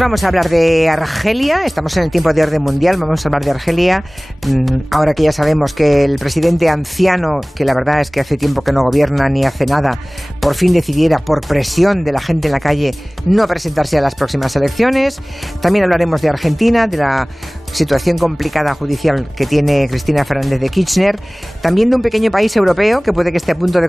vamos a hablar de Argelia, estamos en el tiempo de orden mundial, vamos a hablar de Argelia, mm, ahora que ya sabemos que el presidente anciano, que la verdad es que hace tiempo que no gobierna ni hace nada, por fin decidiera, por presión de la gente en la calle, no presentarse a las próximas elecciones. También hablaremos de Argentina, de la situación complicada judicial que tiene Cristina Fernández de Kirchner, también de un pequeño país europeo que puede que esté a punto de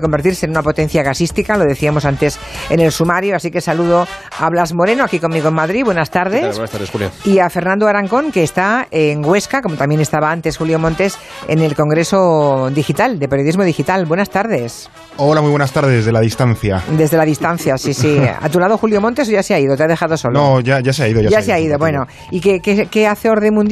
convertirse en una potencia gasística, lo decíamos antes en el sumario, así que saludo a Blas Moreno aquí conmigo en Madrid, buenas tardes. Buenas tardes, Julio. Y a Fernando Arancón, que está en Huesca, como también estaba antes Julio Montes, en el Congreso Digital, de Periodismo Digital. Buenas tardes. Hola, muy buenas tardes desde la distancia. Desde la distancia, sí, sí. ¿A tu lado Julio Montes o ya se ha ido? ¿Te ha dejado solo? No, ya, ya se ha ido. Ya, se, ha ido, bueno. ¿Y qué, qué, qué, hace Orden Mundial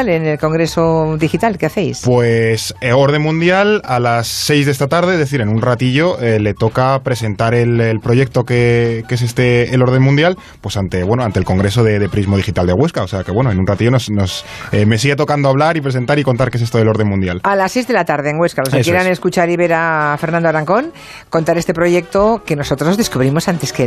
en el Congreso Digital? ¿Qué hacéis? Pues eh, Orden Mundial a las 6 de esta tarde, es decir, en un ratillo, eh, le toca presentar el, el proyecto que, que, es este el Orden Mundial, pues ante bueno ante el Congreso de, de Prismo Digital de Huesca. O sea que bueno, en un ratillo nos, nos eh, me sigue tocando hablar y presentar y contar qué es esto del Orden Mundial. A las 6 de la tarde en Huesca, los que Eso quieran es. escuchar y ver a Fernando Arancón contar este proyecto que nosotros descubrimos antes que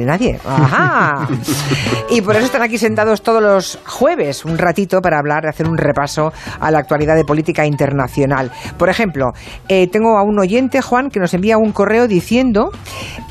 nadie. ¡Ajá! y por eso están aquí sentados todos los jueves, un ratito para hablar, hacer un repaso a la actualidad de política internacional. Por ejemplo, eh, tengo a un oyente, Juan, que nos envía un correo diciendo,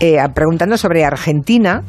eh, preguntando sobre Argentina.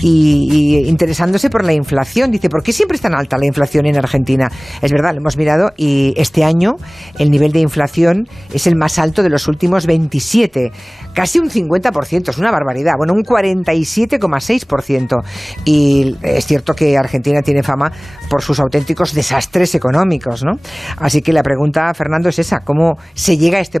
Y, y, interesándose por la inflación. Dice, ¿por qué siempre es tan alta la inflación en Argentina? Es verdad, lo hemos mirado y este año el nivel de inflación es el más alto de los últimos 27, casi un 50%, es una barbaridad, bueno, un 47,6%. Y es cierto que Argentina tiene fama por sus auténticos desastres económicos, ¿no? Así que la pregunta, Fernando, es esa, ¿cómo se llega a este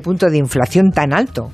punto de inflación tan alto?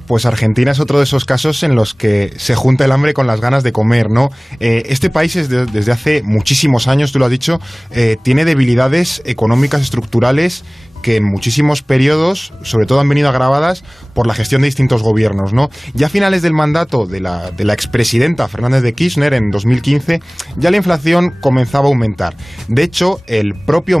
Pues Argentina es otro de esos casos en los que se junta el hambre con las ganas de comer, ¿no? Eh, este país es de, desde hace muchísimos años, tú lo has dicho, eh, tiene debilidades económicas estructurales que en muchísimos periodos, sobre todo, han venido agravadas por la gestión de distintos gobiernos, ¿no? Ya a finales del mandato de la, de la expresidenta Fernández de Kirchner en 2015, ya la inflación comenzaba a aumentar. De hecho, el propio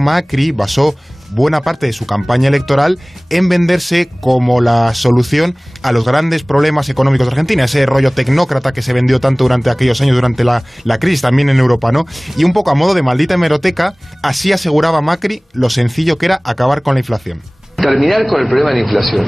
Macri basó buena parte de su campaña electoral en venderse como la solución a los grandes problemas económicos de Argentina, ese rollo tecnócrata que se vendió tanto durante aquellos años, durante la, la crisis también en Europa, ¿no? Y un poco a modo de maldita hemeroteca, así aseguraba Macri lo sencillo que era acabar con la inflación. Terminar con el problema de la inflación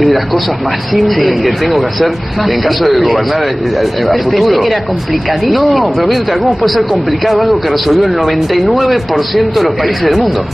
es de las cosas más simples sí. que tengo que hacer más en caso de gobernar a, a futuro. Pensé que era complicadísimo. No, pero mira, ¿cómo puede ser complicado algo que resolvió el 99% de los países del mundo?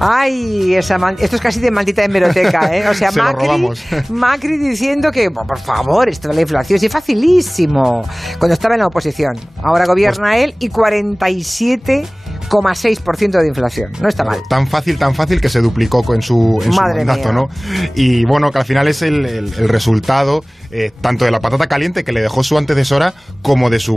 Ay, esa man... esto es casi de maldita hemeroteca, ¿eh? O sea, Macri, Macri diciendo que, por favor, esto de la inflación es facilísimo. Cuando estaba en la oposición. Ahora gobierna pues... él y 47 6% de inflación. No está mal. Tan fácil, tan fácil que se duplicó en su, en su mandato, ¿no? Y bueno, que al final es el, el, el resultado eh, tanto de la patata caliente que le dejó su antecesora como de su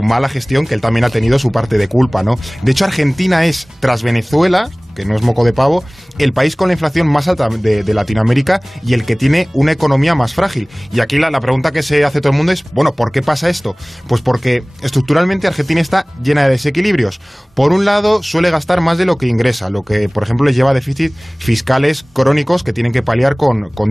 mala gestión que él también ha tenido su parte de culpa, ¿no? De hecho, Argentina es, tras Venezuela, que no es moco de pavo, el país con la inflación más alta de, Latinoamérica y el que tiene una economía más frágil. Y aquí la, la, pregunta que se hace todo el mundo es, bueno, ¿por qué pasa esto? Pues porque estructuralmente Argentina está llena de desequilibrios. Por un lado, suele gastar más de lo que ingresa, lo que, por ejemplo, les lleva a déficit fiscales crónicos que tienen que paliar con, con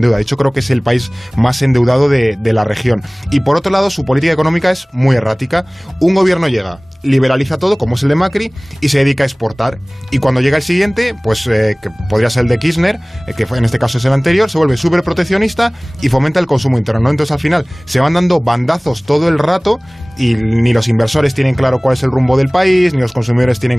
deuda. De hecho, creo que es el país más endeudado de, de la región. Y por otro lado, su política económica es muy errática. Un gobierno llega, liberaliza todo, como es el de Macri, y se dedica a exportar. Y cuando llega el siguiente, pues eh, que podría ser el de Kirchner, eh, que fue, en este caso es el anterior, se vuelve súper proteccionista y fomenta el consumo interno. ¿no? Entonces al final se van dando bandazos todo el rato y ni los inversores tienen claro cuál es el rumbo del país, ni los consumidores tienen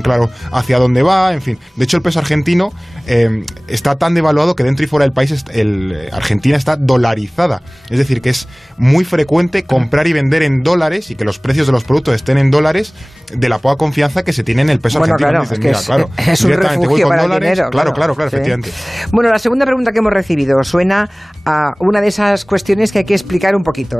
claro hacia dónde va, en fin. De hecho, el peso argentino eh, está tan devaluado que dentro y fuera del país el, Argentina está dolarizada. Es decir, que es muy frecuente comprar y vender en dólares y que los precios de los productos estén en dólares de la poca confianza que se tiene en el peso bueno, argentino. Claro, es, que mira, es, claro, es un refugio para dólares. el dinero. Claro, claro, claro, sí. efectivamente. Bueno, la segunda pregunta que hemos recibido suena a una de esas cuestiones que hay que explicar un poquito.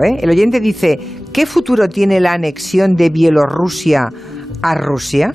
¿eh? El oyente dice, ¿qué futuro tiene la anexión de Bielorrusia a Rusia?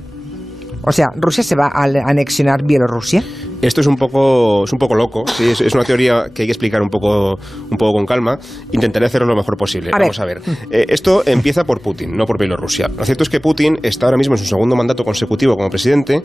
O sea, ¿Rusia se va a anexionar Bielorrusia? Esto es un poco, es un poco loco, ¿sí? es, una teoría que hay que explicar un poco, un poco con calma. Intentaré hacerlo lo mejor posible. Vamos a ver. Eh, esto empieza por Putin, no por Bielorrusia. Lo cierto es que Putin está ahora mismo en su segundo mandato consecutivo como presidente,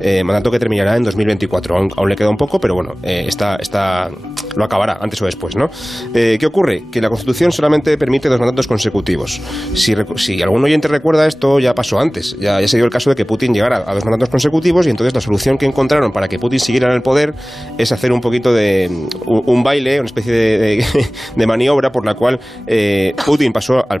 eh, mandato que terminará en 2024. Aún, le queda un poco, pero bueno, eh, está, está, lo acabará antes o después. ¿no? ¿Qué ocurre? Que la Constitución solamente permite dos mandatos consecutivos. Si, si algún oyente recuerda esto, ya pasó antes. Ya, ya se dio el caso de que Putin llegara a dos mandatos consecutivos y entonces la solución que encontraron para que Putin siguiera en el poder es hacer un poquito de un, baile, una especie de, maniobra por la cual eh, Putin pasó al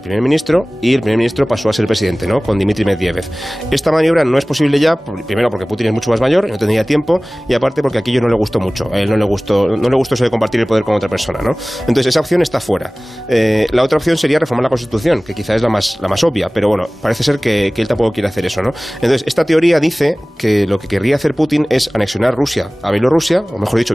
primer ministro y el primer ministro pasó a ser presidente, ¿no? Con Dmitry Medvedev. Esta maniobra no es posible ya, primero porque Putin es mucho más mayor y no tenía tiempo, y aparte porque aquello no le gustó mucho. A él no le gustó, no le gustó eso de compartir el poder con otra persona, ¿no? Entonces esa opción está fuera. Eh, la otra opción sería reformar la Constitución, que quizá es la más, la más obvia, pero bueno, parece ser que, que él tampoco quiere hacer eso, ¿no? Entonces, esta teoría dice que lo que querría hacer Putin es anexionar Rusia a Bielorrusia, o mejor dicho,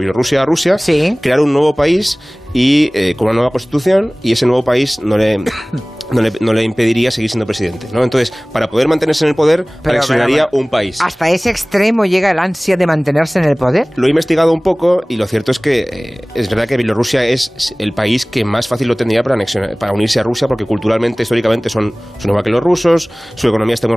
Bielorrusia a Rusia, crear un nuevo país y eh, con una nueva constitución y ese nuevo país no le no le, no le, impediría seguir siendo presidente. ¿no? Entonces, para poder mantenerse en el poder, presionaría un país. ¿Hasta ese extremo llega el ansia de mantenerse en el poder? Lo he investigado un poco y lo cierto es que eh, es verdad que Bielorrusia es el país que más fácil lo tendría para, para unirse a Rusia porque culturalmente, históricamente son, son igual que los rusos, su economía está muy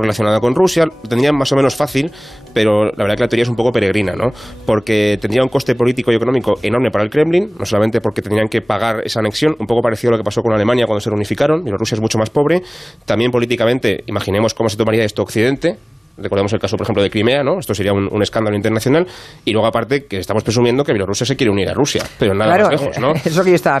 relacionada con Rusia, lo tendrían más o menos fácil, pero la verdad que la teoría es un poco peregrina, ¿no? porque tendría un coste político y económico enorme para el Kremlin, no solamente porque tendrían que pagar esa anexión, un poco parecido a lo que pasó con Alemania cuando se reunificaron, Bielorrusia es mucho más pobre. También políticamente, imaginemos cómo se tomaría esto Occidente. Recordemos el caso, por ejemplo, de Crimea, ¿no? Esto sería un, escándalo internacional. Y luego, aparte, que estamos presumiendo que Bielorrusia se quiere unir a Rusia, pero nada más lejos, ¿no? Es lo que yo estaba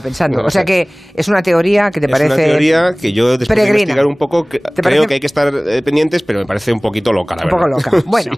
pensando. o sea que es una teoría que te parece. Es una teoría que yo, después de investigar un poco, creo que hay que estar eh, pendientes, pero me parece un poquito loca, la un poco loca. Bueno,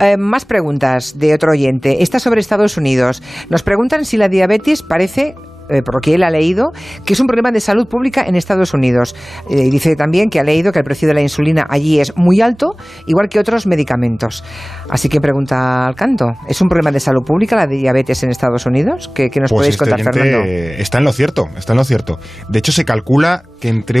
eh, más preguntas de otro oyente. Esta sobre Estados Unidos. Nos preguntan si la diabetes parece eh, por lo que él ha leído, que es un problema de salud pública en Estados Unidos. Eh, dice también que ha leído que el precio de la insulina allí es muy alto, igual que otros medicamentos. Así que pregunta al canto, ¿es un problema de salud pública la diabetes en Estados Unidos? ¿Qué, nos pues podéis este contar, Fernando? Está en lo cierto, está en lo cierto. De hecho, se calcula que entre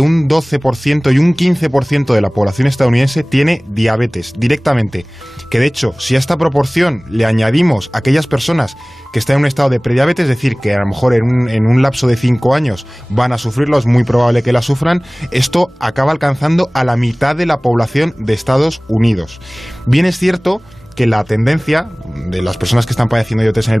un 12% y un 15% de la población estadounidense tiene diabetes directamente. Que de hecho, si a esta proporción le añadimos aquellas personas que están en un estado de prediabetes, es decir, que a lo mejor en un, en un lapso de 5 años van a sufrirlo, es muy probable que la sufran, esto acaba alcanzando a la mitad de la población de Estados Unidos. Bien es cierto que la tendencia de las personas que están padeciendo diabetes en el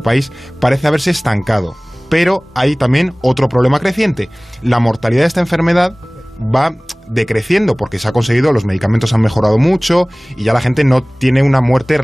país parece haberse estancado. Pero hay también otro problema creciente. La mortalidad de esta enfermedad va decreciendo porque se ha conseguido, los medicamentos han mejorado mucho y ya la gente no tiene una muerte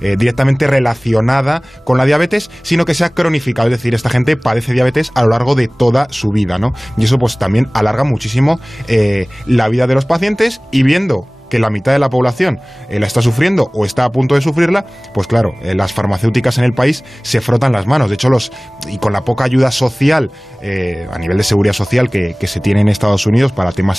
eh, directamente relacionada con la diabetes, sino que se ha cronificado, es decir, esta gente padece diabetes a lo largo de toda su vida, ¿no? Y eso pues también alarga muchísimo eh, la vida de los pacientes y viendo que la mitad de la población eh, la está sufriendo o está a punto de sufrirla, pues claro, eh, las farmacéuticas en el país se frotan las manos. De hecho, los y con la poca ayuda social eh, a nivel de seguridad social que, se tiene en Estados Unidos para temas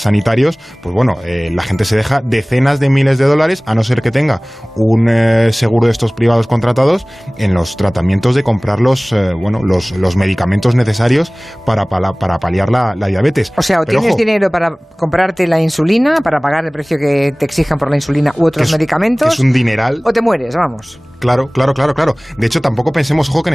sanitarios, pues bueno, la gente se deja decenas de miles de dólares, a no ser que tenga un seguro de estos privados contratados, en los tratamientos de comprar los, bueno, los, los medicamentos necesarios para, para, paliar la, diabetes. O sea, o tienes dinero para comprarte la insulina, para pagar el precio que te exijan por la insulina u otros medicamentos. Es un dineral. O te mueres, vamos. Claro, claro, claro, claro. De hecho, tampoco pensemos, ojo, que en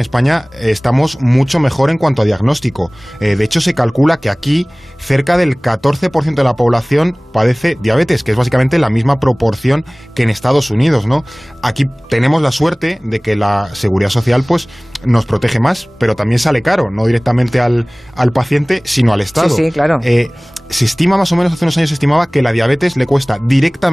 España eh, estamos mucho mejor en cuanto a diagnóstico. Eh, de hecho, se calcula que aquí cerca del 14% de la población padece diabetes, que es básicamente la misma proporción que en Estados Unidos, ¿no? Aquí tenemos la suerte de que la seguridad social, pues, nos protege más, pero también sale caro, no directamente al, al paciente, sino al Estado. Sí, sí, claro. Eh, se estima más o menos, hace unos años se estimaba que la diabetes le cuesta directamente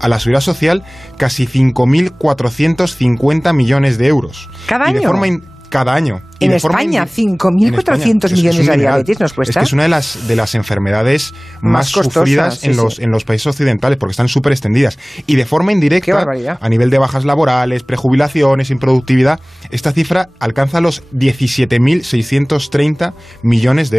a la seguridad social casi 5.450 millones de euros. Cada año. De forma cada año. En España, 5.400 millones de diabetes nos cuesta. Es que es una de las, de las enfermedades más, sufridas en, los, en los países occidentales porque están súper extendidas. Y de forma indirecta, a nivel de bajas laborales, prejubilaciones, improductividad, esta cifra alcanza los 17.630 millones de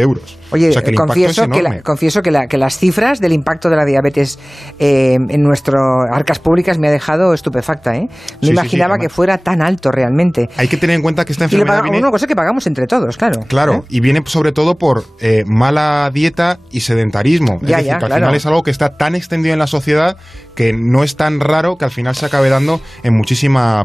euros. Oye, confieso, que confieso que, que, las cifras del impacto de la diabetes eh, en nuestras arcas públicas me ha dejado estupefacta. ¿eh? No imaginaba que fuera tan alto realmente. Hay que tener en cuenta que esta enfermedad una cosa que pagamos entre todos, claro. Claro, ¿eh? y viene sobre todo por eh, mala dieta y sedentarismo. es decir, que al final es algo que está tan extendido en la sociedad que no es tan raro que al final se acabe dando en muchísima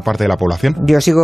parte de la población. Yo sigo,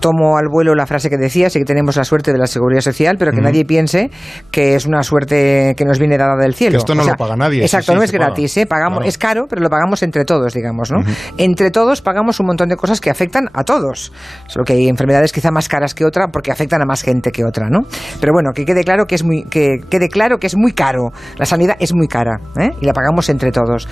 tomo al vuelo la frase que decía, sí que tenemos la suerte de la seguridad social, pero que nadie piense que es una suerte que nos viene dada del cielo. esto no lo paga nadie. Exacto, no es gratis, ¿eh? pagamos, es caro, pero lo pagamos entre todos, digamos, ¿no? Entre todos pagamos un montón de cosas que afectan a todos. Solo que hay enfermedades quizá más caras que otra porque afectan a más gente que otra, ¿no? Pero bueno, que quede claro que es muy, que quede claro que es muy caro. La sanidad es muy cara, ¿eh? Y la pagamos entre todos.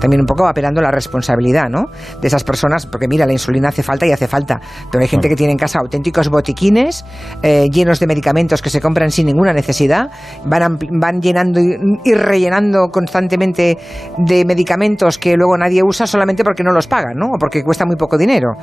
También un poco apelando a la responsabilidad, ¿no? De esas personas, porque mira, la insulina hace falta y hace falta, pero hay gente que tiene en casa auténticos botiquines eh, llenos de medicamentos que se compran sin ninguna necesidad, van, van llenando y, rellenando constantemente de medicamentos que luego nadie usa solamente porque no los pagan, ¿no? O porque cuesta muy poco dinero.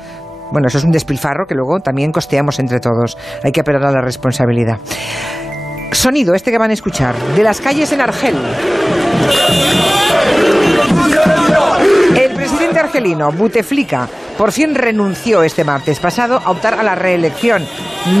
Bueno, eso es un despilfarro que luego también costeamos entre todos. Hay que apelar a la responsabilidad. Sonido, este que van a escuchar, de las calles en Argel. El presidente argelino, Buteflika, por fin renunció este martes pasado a optar a la reelección.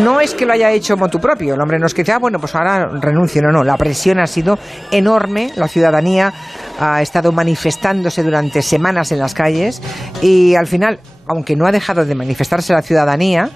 No es que lo haya hecho motu propio, el hombre no es que ah, bueno, pues ahora renuncio, no, no, la presión ha sido enorme, la ciudadanía ha estado manifestándose durante semanas en las calles y al final, aunque no ha dejado de manifestarse la ciudadanía,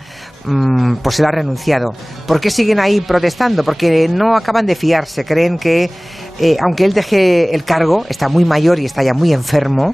mm, pues él ha renunciado. ¿Por qué siguen ahí protestando? Porque no acaban de fiarse, creen que eh, aunque él deje el cargo, está muy mayor y está ya muy enfermo,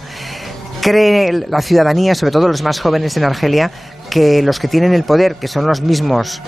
cree la ciudadanía, sobre todo los más jóvenes en Argelia, que los que tienen el poder, que son los mismos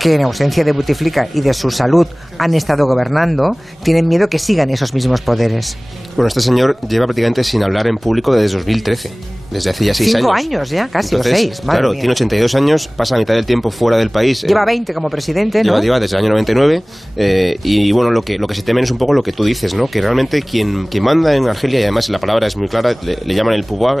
que en ausencia de Butiflika y de su salud han estado gobernando, tienen miedo que sigan esos mismos poderes. Bueno, este señor lleva prácticamente sin hablar en público desde 2013 desde hace ya seis Cinco años. ya, casi, o seis. claro, tiene 82 años, pasa mitad del tiempo fuera del país. Lleva 20 como presidente, ¿no? Lleva, desde el año 99. Eh, y bueno, lo que, lo que se temen es un poco lo que tú dices, ¿no? Que realmente quien, quien manda en Argelia, y además la palabra es muy clara, le, llaman el pouvoir,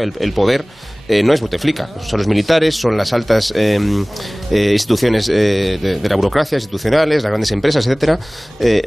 el, poder, eh, no es Bouteflika. Son los militares, son las altas em, eh, instituciones de, la burocracia, institucionales, las grandes empresas, etcétera.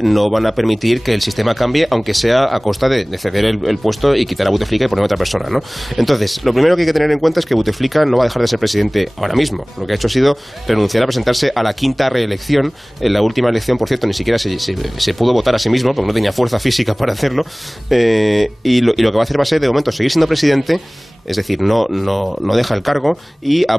No van a permitir que el sistema cambie, aunque sea a costa de, ceder el, puesto y quitar a Bouteflika y poner a otra persona, ¿no? Entonces, lo primero que hay que tener en cuenta es que Bouteflika no va a dejar de ser presidente ahora mismo. Lo que ha hecho ha sido renunciar a presentarse a la quinta reelección. En la última elección, por cierto, ni siquiera se, pudo votar a sí mismo porque no tenía fuerza física para hacerlo. Eh, y, lo, y lo que va a hacer va a ser, de momento, seguir siendo presidente es decir, no, no, no deja el cargo y ha,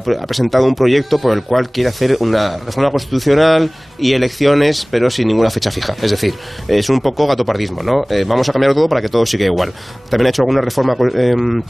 presentado un proyecto por el cual quiere hacer una reforma constitucional y elecciones, pero sin ninguna fecha fija. Es decir, es un poco gatopardismo, ¿no? Eh, vamos a cambiar todo para que todo siga igual. También ha hecho alguna reforma em,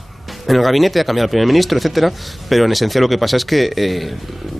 en el gabinete, ha cambiado el primer ministro, etcétera, pero en esencia lo que pasa es que eh,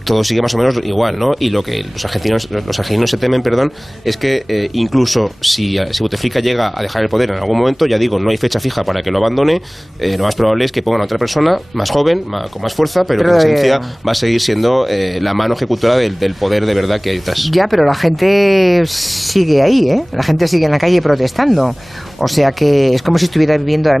todo sigue más o menos igual, ¿no? Y lo que los argentinos, los argentinos se temen, perdón, es que eh, incluso si, si Bouteflika llega a dejar el poder en algún momento, ya digo, no hay fecha fija para que lo abandone, lo más probable es que pongan otra persona, más joven, con más fuerza, pero, que en esencia eh, va a seguir siendo eh, la mano ejecutora del, poder de verdad que hay detrás. Ya, pero la gente sigue ahí, ¿eh? La gente sigue en la calle protestando. O sea que es como si estuviera viviendo ahora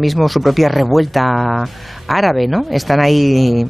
mismo su propia revuelta árabe, ¿no? Están ahí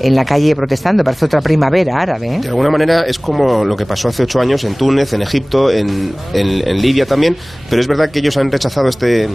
en la calle protestando, parece otra primavera árabe. ¿eh? De alguna manera es como lo que pasó hace ocho años en Túnez, en Egipto, en, en Libia también, pero es verdad que ellos han rechazado este,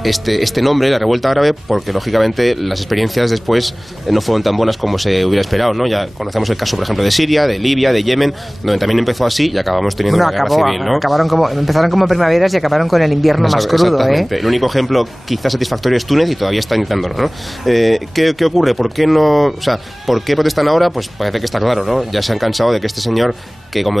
este, este nombre, la revuelta árabe, porque lógicamente las experiencias después eh, no fueron tan buenas como se hubiera esperado, ¿no? Ya conocemos el caso, por ejemplo, de Siria, de Libia, de Yemen, donde también empezó así y acabamos teniendo una guerra civil, ¿no? Acabaron como, empezaron como primaveras y acabaron con el invierno más crudo, ¿eh? El único ejemplo quizás satisfactorio es Túnez y todavía está intentándolo, ¿no? Eh, ¿qué, ¿qué, ocurre? ¿Por qué no, o sea, por qué protestan ahora? Pues parece que está claro, ¿no? Ya se han cansado de que este señor, que como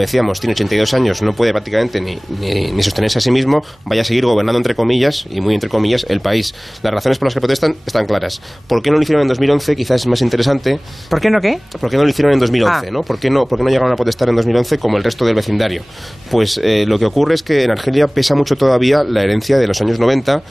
decíamos, tiene 82 años, no puede prácticamente ni, ni, ni sostenerse a sí mismo, vaya a seguir gobernando entre comillas, y muy entre comillas, el país. Las razones por las que protestan están claras. ¿Por qué no lo hicieron en 2011? Quizás es más interesante. ¿Por qué no qué? ¿Por qué no lo hicieron en 2011? Ah. ¿no? ¿Por, qué no, ¿Por qué no llegaron a protestar en 2011 como el resto del vecindario? Pues eh, lo que ocurre es que en Argelia pesa mucho todavía la herencia de los años 90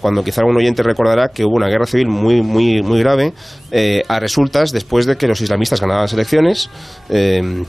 cuando quizá algún oyente recordará que hubo una guerra civil muy, muy, muy grave eh, a resultas después de que los islamistas ganaban las elecciones. Eh,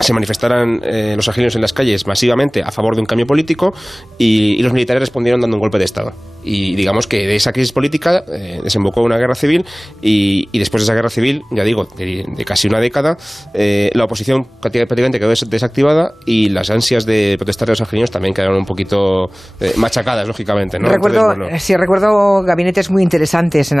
se manifestaran eh, los argelinos en las calles masivamente a favor de un cambio político y, los militares respondieron dando un golpe de Estado. Y digamos que de esa crisis política eh, desembocó una guerra civil y, después de esa guerra civil, ya digo, de, casi una década, eh, la oposición prácticamente quedó desactivada y las ansias de protestar de los argelinos también quedaron un poquito eh, machacadas, lógicamente. ¿no? Recuerdo, sí, recuerdo gabinetes muy interesantes en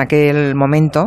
aquel momento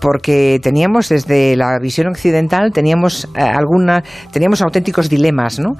porque teníamos desde la visión occidental, teníamos, alguna, teníamos auténticos dilemas, ¿no?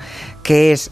que es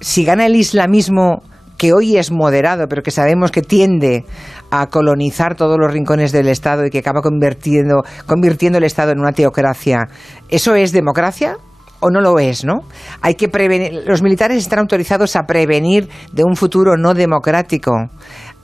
si gana el islamismo que hoy es moderado, pero que sabemos que tiende a colonizar todos los rincones del Estado y que acaba convirtiendo, convirtiendo el Estado en una teocracia, ¿eso es democracia? o no lo es, ¿no? Hay que prevenir, los militares están autorizados a prevenir de un futuro no democrático,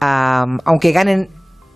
aunque ganen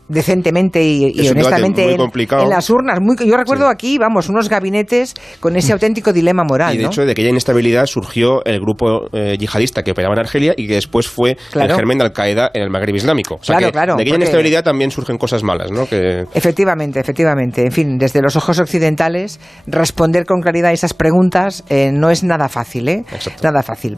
decentemente y, honestamente en, las urnas. Muy, yo recuerdo aquí, vamos, unos gabinetes con ese auténtico dilema moral. Y de hecho, de aquella inestabilidad surgió el grupo eh, yihadista que operaba en Argelia y que después fue el germen de Al-Qaeda en el Magreb Islámico. claro, claro. De aquella inestabilidad también surgen cosas malas, ¿no? Efectivamente, efectivamente. En fin, desde los ojos occidentales, responder con claridad a esas preguntas eh, no es nada fácil, ¿eh? Nada fácil.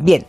Bien,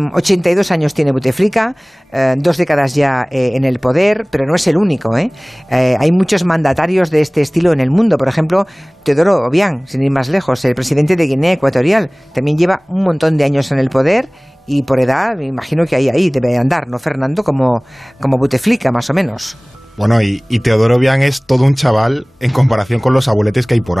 82 em, años tiene Buteflika, eh, dos décadas ya en el poder, pero no es el único. ¿eh? ¿eh? hay muchos mandatarios de este estilo en el mundo. Por ejemplo, Teodoro Obiang, sin ir más lejos, el presidente de Guinea Ecuatorial, también lleva un montón de años en el poder y por edad, me imagino que ahí, ahí debe andar, ¿no, Fernando? Como, como Buteflika, más o menos. Bueno, y, Teodoro Obiang es todo un chaval en comparación con los abueletes que hay por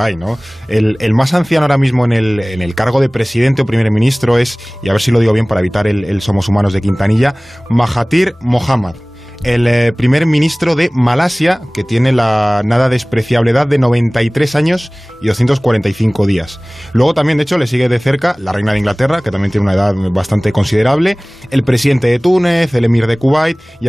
ahí, ¿no? El, más anciano ahora mismo en el, en el, cargo de presidente o primer ministro es, y a ver si lo digo bien para evitar el, el Somos Humanos de Quintanilla, Mahathir Mohamad el eh, primer ministro de Malasia, que tiene la nada despreciable edad de 93 años y 245 días. Luego también, de hecho, le sigue de cerca la reina de Inglaterra, que también tiene una edad bastante considerable, el presidente de Túnez, el emir de Kuwait y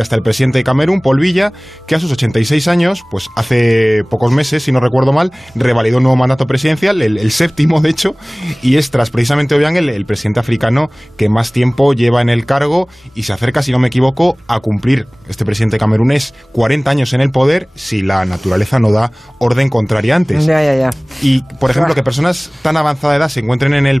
hasta el presidente de Camerún, Paul Villa, que a sus 86 años, pues hace pocos meses, si no recuerdo mal, revalidó un nuevo mandato presidencial, el, séptimo de hecho, y es tras precisamente Obiang el, el presidente africano que más tiempo lleva en el cargo y se acerca, si no me equivoco, a cumplir este este presidente camerunés 40 años en el poder si la naturaleza no da orden contraria antes. Ya, ya, ya. Y, por ejemplo, que personas tan avanzada edad se encuentren en el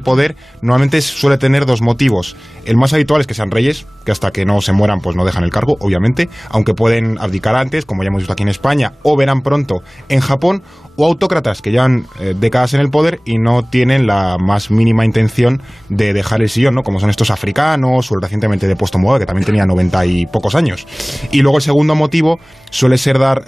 poder normalmente suele tener dos motivos. El más habitual es que sean reyes, que hasta que no se mueran pues no dejan el cargo, obviamente, aunque pueden abdicar antes, como ya hemos visto aquí en España, o verán pronto en Japón, o autócratas que llevan eh, décadas en el poder y no tienen la más mínima intención de dejar el sillón, ¿no? Como son estos africanos o el recientemente depuesto Mugabe, que también tenía 90 y pocos años. Y luego el segundo motivo suele ser dar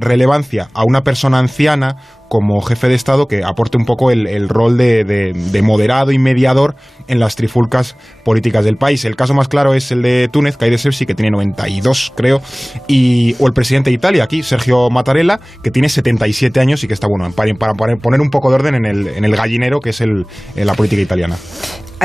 relevancia a una persona anciana como jefe de Estado que aporte un poco el, rol de, moderado y mediador en las trifulcas políticas del país. El caso más claro es el de Túnez, de Sepsi, que tiene 92, creo, y, o el presidente de Italia, aquí, Sergio Mattarella, que tiene 77 años y que está, bueno, para, para poner un poco de orden en el, en el gallinero que es el, la política italiana.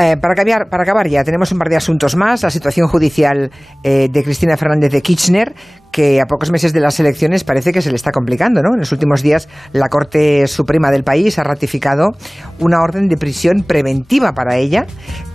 Eh, para, cambiar, para acabar ya, tenemos un par de asuntos más. La situación judicial eh, de Cristina Fernández de Kirchner, que a pocos meses de las elecciones parece que se le está complicando. ¿no? En los últimos días, la Corte Suprema del país ha ratificado una orden de prisión preventiva para ella,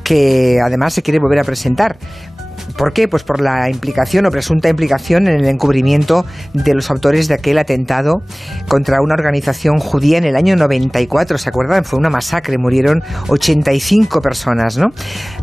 que además se quiere volver a presentar. ¿Por qué? Pues por la implicación o presunta implicación en el encubrimiento de los autores de aquel atentado contra una organización judía en el año 94. ¿Se acuerdan? Fue una masacre, murieron 85 personas, ¿no?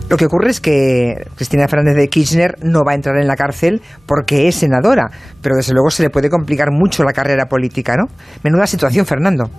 Lo que ocurre es que Cristina Fernández de Kirchner no va a entrar en la cárcel porque es senadora, pero desde luego se le puede complicar mucho la carrera política, ¿no? Menuda situación, Fernando.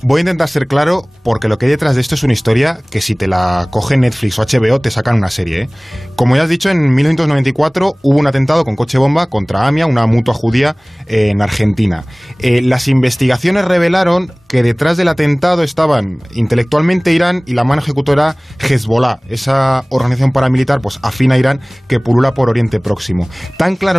Voy a intentar ser claro porque lo que hay detrás de esto es una historia que si te la coge Netflix o HBO te sacan una serie. ¿eh? Como ya has dicho, en 1994 hubo un atentado con coche bomba contra AMIA, una mutua judía en Argentina. Eh, las investigaciones revelaron que detrás del atentado estaban intelectualmente Irán y la mano ejecutora Hezbollah, esa organización paramilitar pues afín a Irán que pulula por Oriente Próximo. Tan claro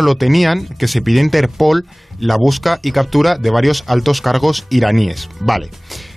lo tenían que se pidió Interpol la busca y captura de varios altos cargos iraníes. Vale.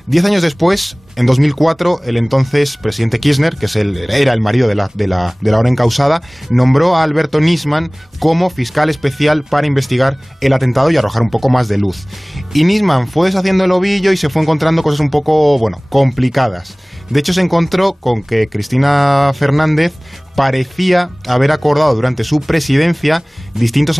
Diez años después, en 2004, el entonces presidente Kirchner, que es el, era el marido de la, de, la, de la hora encausada, nombró a Alberto Nisman como fiscal especial para investigar el atentado y arrojar un poco más de luz. Y Nisman fue deshaciendo el ovillo y se fue encontrando cosas un poco, bueno, complicadas. De hecho, se encontró con que Cristina Fernández parecía haber acordado durante su presidencia distintos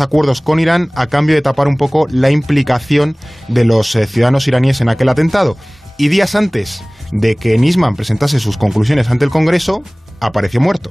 acuerdos con Irán a cambio de tapar un poco la implicación de los eh, ciudadanos iraníes en aquel atentado. Y días antes de que Nisman presentase sus conclusiones ante el Congreso, apareció muerto.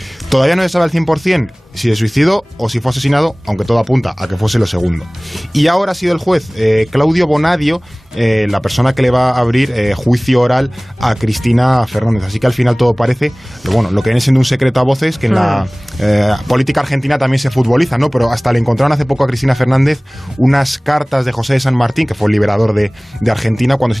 Todavía no se sabe al 100% si se suicidó o si fue asesinado, aunque todo apunta a que fuese lo segundo. Y ahora ha sido el juez eh, Claudio Bonadio eh, la persona que le va a abrir eh, juicio oral a Cristina Fernández. Así que al final todo parece, bueno, lo que viene siendo un secreto a voces, que en la hmm. política argentina también se futboliza, ¿no? Pero hasta le encontraron hace poco a Cristina Fernández unas cartas de José de San Martín, que fue el liberador de, Argentina cuando se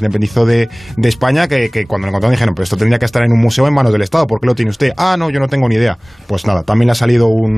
independizó de, España, que, cuando lo encontraron dijeron, pero esto tendría que estar en un museo en manos del Estado, ¿por qué lo tiene usted? Ah, no, yo no tengo ni idea. Pues nada, también le ha salido un,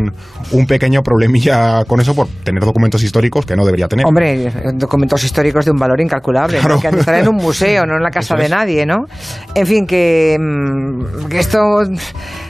un pequeño problemilla con eso por tener documentos históricos que no debería tener. Hombre, documentos históricos de un valor incalculable, que han de estar en un museo, no en la casa de nadie, ¿no? En fin, que, mm, que, esto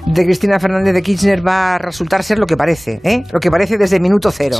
de Cristina Fernández de Kirchner va a resultar ser lo que parece, ¿eh? Lo que parece desde minuto cero.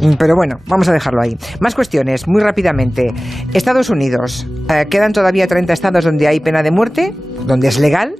Mm, pero bueno, vamos a dejarlo ahí. Más cuestiones, muy rápidamente. Estados Unidos. Eh, quedan todavía 30 estados donde hay pena de muerte, donde es legal.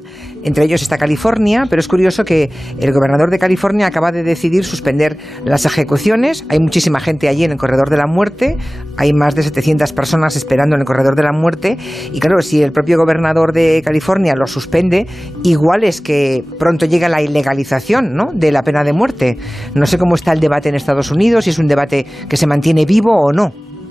Entre ellos está California, pero es curioso que el gobernador de California acaba de decidir suspender las ejecuciones. Hay muchísima gente allí en el corredor de la muerte. Hay más de 700 personas esperando en el corredor de la muerte. Y claro, si el propio gobernador de California lo suspende, igual es que pronto llega la ilegalización ¿no? de la pena de muerte. No sé cómo está el debate en Estados Unidos, si es un debate que se mantiene vivo o no.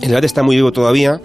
El debate está muy vivo todavía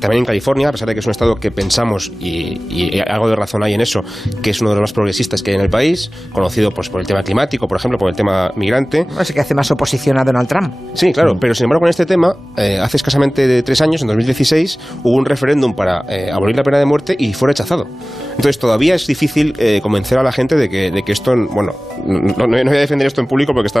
también en California, a pesar de que es un estado que pensamos, y, algo de razón hay en eso, que es uno de los más progresistas que hay en el país, conocido pues, por el tema climático, por ejemplo, por el tema migrante. Así que hace más oposición a Donald Trump. Sí, claro, pero sin embargo con este tema, eh, hace escasamente tres años, en 2016, hubo un referéndum para eh, abolir la pena de muerte y fue rechazado. Entonces todavía es difícil eh, convencer a la gente de que, de que esto, bueno, no, voy a defender esto en público porque está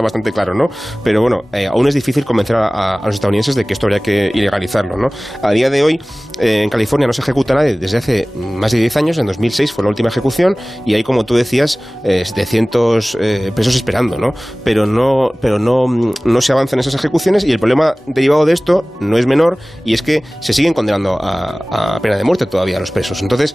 bastante claro, ¿no? Pero bueno, aún es difícil convencer a, a, los estadounidenses de que esto habría que ilegalizarlo, ¿no? A día de hoy, eh, en California no se ejecuta nadie desde hace más de 10 años, en 2006 fue la última ejecución y hay, como tú decías, 700 eh, eh, presos esperando, ¿no? Pero, no, pero no, no se avanzan esas ejecuciones y el problema derivado de esto no es menor y es que se siguen condenando a, pena de muerte todavía a los presos. Entonces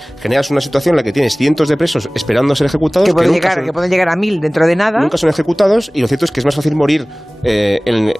generas una situación en la que tienes cientos de presos esperando ser ejecutados. Que pueden, llegar, que pueden llegar a mil dentro de nada. Nunca son ejecutados y lo cierto es que es más fácil morir en,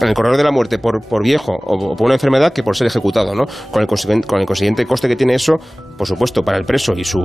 el corredor de la muerte por, por viejo o por una enfermedad que por ser ejecutado. Con el, con el consiguiente coste que tiene eso, por supuesto, para el preso y su,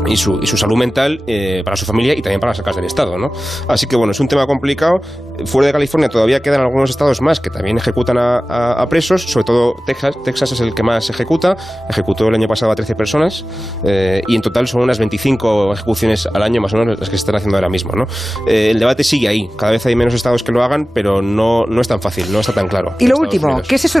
y su, y su salud mental, eh, para su familia y también para las arcas del Estado, ¿no? Así que, bueno, es un tema complicado. Fuera de California todavía quedan algunos estados más que también ejecutan a, presos, sobre todo Texas. Texas es el que más ejecuta. Ejecutó el año pasado a 13 personas eh, y en total son unas 25 ejecuciones al año, más o menos, las que se están haciendo ahora mismo, ¿no? Eh, el debate sigue ahí. Cada vez hay menos estados que lo hagan, pero no, no es tan fácil, no está tan claro. Y lo último, ¿qué es eso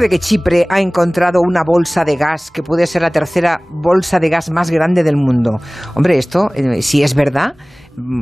de que Chipre ha encontrado una bolsa de gas que puede ser la tercera bolsa de gas más grande del mundo. Hombre, esto, eh, si es verdad,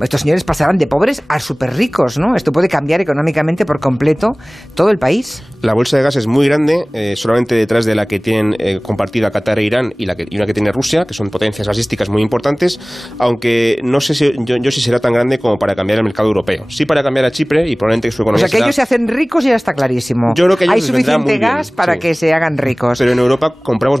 estos señores pasarán de pobres a súper ricos, ¿no? Esto puede cambiar económicamente por completo todo el país. La bolsa de gas es muy grande, eh, solamente detrás de la que tienen eh, compartida Qatar e Irán y, la que, y una que tiene Rusia, que son potencias gasísticas muy importantes, aunque no sé si yo, yo si será tan grande como para cambiar el mercado europeo. Sí para cambiar a Chipre y probablemente su economía O sea que ellos se hacen ricos y ya está clarísimo. Yo creo que Hay suficiente gas para que se hagan ricos. Pero en Europa compramos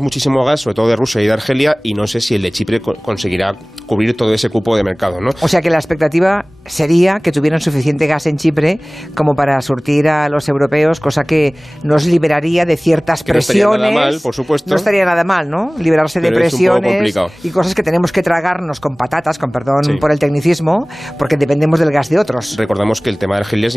muchísimo gas, sobre todo de Rusia y de Argelia, y no sé si el de Chipre conseguirá cubrir todo ese cupo de mercado, ¿no? O sea que la expectativa sería que tuvieran suficiente gas en Chipre como para surtir a los europeos, cosa que nos liberaría de ciertas presiones. No estaría nada mal, por supuesto. No estaría nada mal, ¿no? Liberarse de presiones y cosas que tenemos que tragarnos con patatas, con perdón por el tecnicismo, porque dependemos del gas de otros. Recordamos que el tema de Argelia es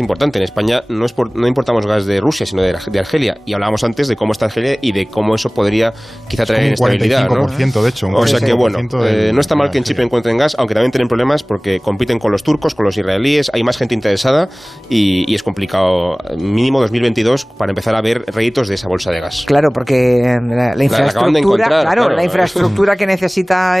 importante. En España no, es no importamos gas de Rusia, sino de, Argelia. Y hablábamos antes de cómo está Argelia y de cómo eso podría quizá traer inestabilidad. ¿no? de hecho. o sea que bueno, eh, no está mal que en Chipre encuentren gas, aunque también tienen problemas porque compiten con los turcos, con los israelíes, hay más gente interesada y, es complicado, mínimo 2022, para empezar a ver réditos de esa bolsa de gas. Claro, porque la, infraestructura, claro, la infraestructura que necesita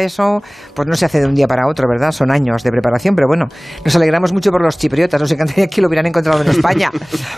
eso, pues no se hace de un día para otro, ¿verdad? Son años de preparación, pero bueno, nos alegramos mucho por los chipriotas, nos encantaría que lo hubieran encontrado en España,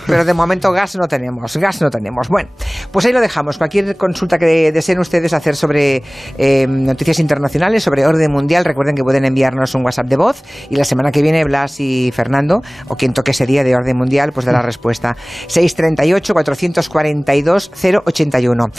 pero de momento gas no tenemos, gas no tenemos. Bueno, pues ahí lo dejamos. Cualquier consulta que deseen ustedes hacer sobre eh, noticias internacionales, sobre orden mundial, recuerden que pueden enviarnos un WhatsApp de voz y la semana que viene Blas y Fernando, o quien toque ese día de orden mundial, pues da la respuesta. 638-442-081.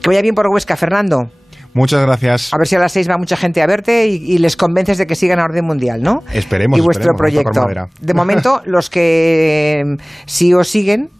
Que vaya bien por Huesca, Fernando. Muchas gracias. A ver si a las seis va mucha gente a verte y, les convences de que sigan a orden mundial, ¿no? Esperemos. Y vuestro proyecto. De momento, los que sí os siguen,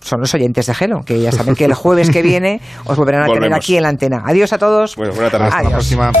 son los oyentes de Gelo, que ya saben que el jueves que viene os volverán a tener aquí en la antena. Adiós a todos. Bueno, buena tarde. Hasta la próxima.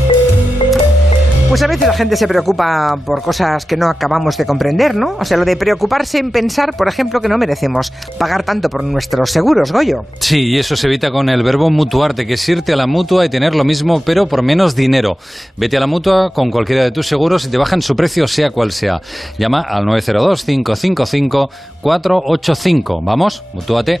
La gente se preocupa por cosas que no acabamos de comprender, ¿no? O sea, lo de preocuparse en pensar, por ejemplo, que no merecemos pagar tanto por nuestros seguros, Goyo. Sí, y eso se evita con el verbo mutuarte, que es irte a la mutua y tener lo mismo, pero por menos dinero. Vete a la mutua con cualquiera de tus seguros y te bajan su precio, sea cual sea. Llama al 902-555-485. Vamos, mutúate.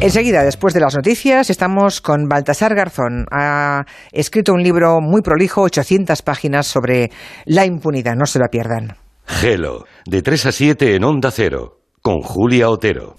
Enseguida, después de las noticias, estamos con Baltasar Garzón. Ha escrito un libro muy prolijo, 800 páginas, sobre la impunidad. No se la pierdan. Gelo, de 3 a 7 en Onda Cero, con Julia Otero.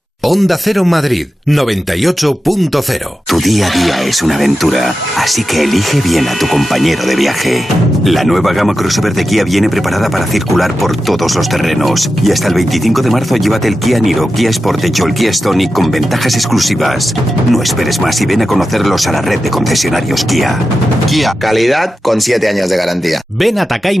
Onda Cero Madrid 98.0 Tu día a día es una aventura, así que elige bien a tu compañero de viaje. La nueva gama crossover de Kia viene preparada para circular por todos los terrenos. Y hasta el 25 de marzo llévate el Kia Niro, Kia Sportage o el Kia Stonic con ventajas exclusivas. No esperes más y ven a conocerlos a la red de concesionarios Kia. Kia, calidad con 7 años de garantía. Ven a Takay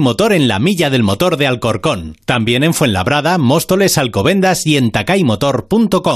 Motor en la milla del motor de Alcorcón. También en Fuenlabrada, Móstoles, Alcobendas y en takaymotor.com.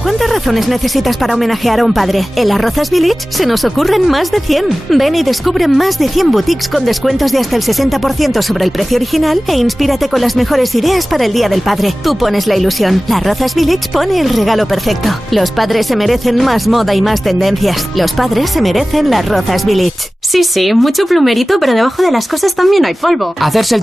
¿Cuántas razones necesitas para homenajear a un padre? En las Rozas Village se nos ocurren más de 100. Ven y descubre más de 100 boutiques con descuentos de hasta el 60% sobre el precio original e inspírate con las mejores ideas para el Día del Padre. Tú pones la ilusión. Las Rozas Village pone el regalo perfecto. Los padres se merecen más moda y más tendencias. Los padres se merecen las Rozas Village. Sí, sí, mucho plumerito, pero debajo de las cosas también hay polvo. Hacerse el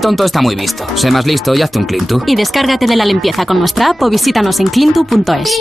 tonto está muy visto. Sé más listo y hazte un Clintu. Y descárgate de la limpieza con nuestra app o visítanos en clintu.es.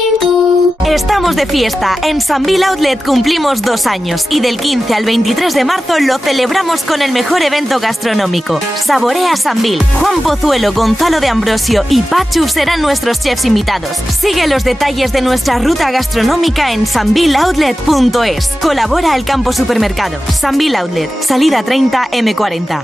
Estamos de fiesta. En Sanville Outlet cumplimos dos años y del 15 al 23 de marzo lo celebramos con el mejor evento gastronómico. Saborea Sanville. Juan Pozuelo, Gonzalo de Ambrosio y Pachu serán nuestros chefs invitados. Sigue los detalles de nuestra ruta gastronómica en sanvilleoutlet.es. Colabora el campo supermercado. Sanville Outlet, salida 30 M40.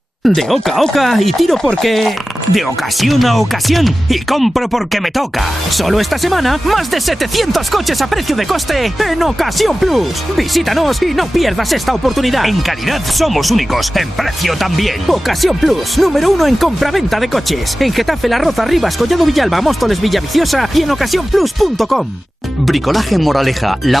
De oca a oca y tiro porque... De ocasión a ocasión y compro porque me toca. Solo esta semana, más de 700 coches a precio de coste en Ocasión Plus. Visítanos y no pierdas esta oportunidad. En calidad somos únicos, en precio también. Ocasión Plus, número uno en compra-venta de coches. En Getafe, La Roza, Rivas, Collado Villalba, Móstoles, Villaviciosa y en ocasiónplus.com. Bricolaje Moraleja, la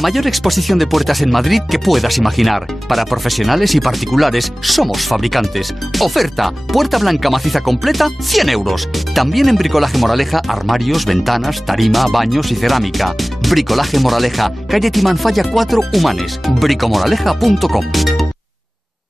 mayor exposición de puertas en Madrid que puedas imaginar. Para profesionales y particulares, somos fabricantes. Oferta, puerta blanca maciza completa, 100 euros. También en Bricolaje Moraleja, armarios, ventanas, tarima, baños y cerámica. Bricolaje Moraleja, calle Timanfaya 4, Humanes. bricomoraleja.com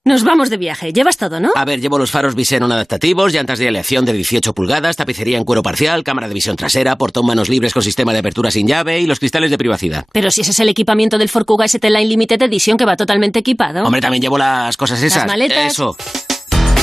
Nos vamos de viaje. Llevas todo, ¿no? A ver, llevo los faros Visenon adaptativos, llantas de aleación de 18 pulgadas, tapicería en cuero parcial, cámara de visión trasera, portón manos libres con sistema de apertura sin llave y los cristales de privacidad. Pero si ese es el equipamiento del Ford Kuga ST Line Limited Edition que va totalmente equipado. Hombre, también llevo las cosas esas. Las maletas. Eso.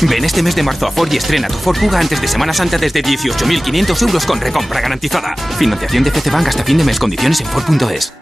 Ven este mes de marzo a Ford y estrena tu Ford Kuga antes de Semana Santa desde 18.500 euros con recompra garantizada. Financiación de CC Bank hasta fin de mes. Condiciones en Ford.es.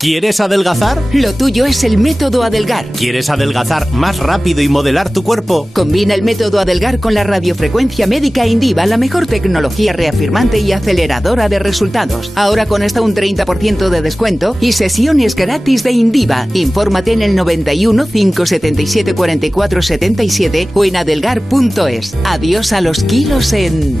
¿Quieres adelgazar? Lo tuyo es el método Adelgar. ¿Quieres adelgazar más rápido y modelar tu cuerpo? Combina el método Adelgar con la radiofrecuencia médica Indiva, la mejor tecnología reafirmante y aceleradora de resultados. Ahora con hasta un 30% de descuento y sesiones gratis de Indiva. Infórmate en el 91 577 44 77 o en adelgar.es. Adiós a los kilos en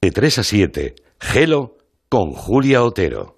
De 3 a 7, Gelo con Julia Otero.